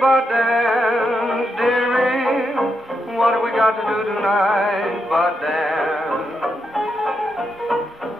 but dance, dearie? What have we got to do tonight but dance?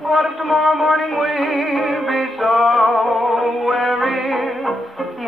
What if tomorrow morning we be so weary?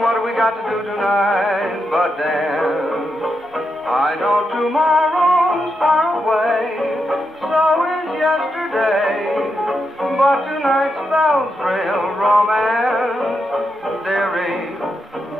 What have we got to do tonight but dance?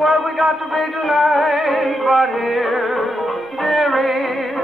Have we got to be tonight but here, dearie?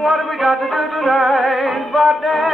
What have we got to do tonight but dance?